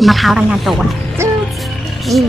คุณมะพร้าวรายงานตัวจึ๊งนี่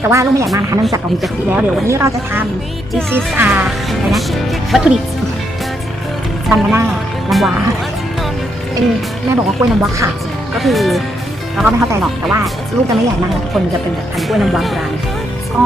แต่ว่าลูกไม่ใหญ่มากนะคะเนื่องจากเรามีกะทิแล้วเดี๋ยววันนี้เราจะทำ this is อ่าอะไรนะวัตถุดิบบันาน่าน้ำว้าเอ้ยแม่บอกว่ากล้วยน้ำว้าค่ะก็คือเราก็ไม่เข้าใจหรอกแต่ว่าลูกจะไม่ใหญ่มากนะทุกคนจะเป็นแบบพันกล้วยน้ำว้าโบราณก็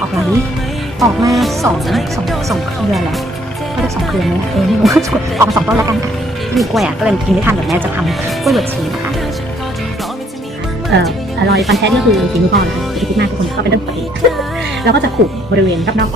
ออกมานี้ออกมาสองสองสองเครือแหละก็จะสองเครือไหมเออไม่รู้ออกมาสองต้นแล้วกันค่ะมีกล้วยอะก็เลยกินไม่ทันเดี๋ยวแม่จะทำกล้วยบดชีนะคะ อ่ออร่อยฟันแท้นี่คือฝีมือพ่อนะคะไม่ได้คิดมากทุกคนก็เป็นเรื่องปกติเราก็จะขูดบริเวณรอบนอก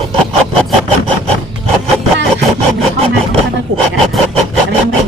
ถ้าใครที่ไม่ชอบมากก็ค่อยๆขูดไปก็ได้ค่ะแต่ไม่ต้องเร่ง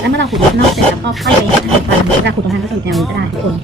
แล้วเมื่อเราขูดรอบนอกเสร็จแล้วก็ค่อยไปหาฟันเวลาขูดตรงนั้นก็จะอยู่แนวนี้ก็ได้ทุกคน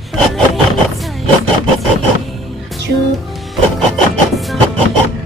ชื่อ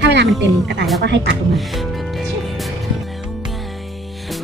ถ้าเวลามันเต็มกระต่ายเราก็ให้ตัดลงมา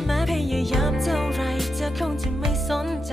แม้พยายามเท่าไรเธอคงจะไม่สนใจ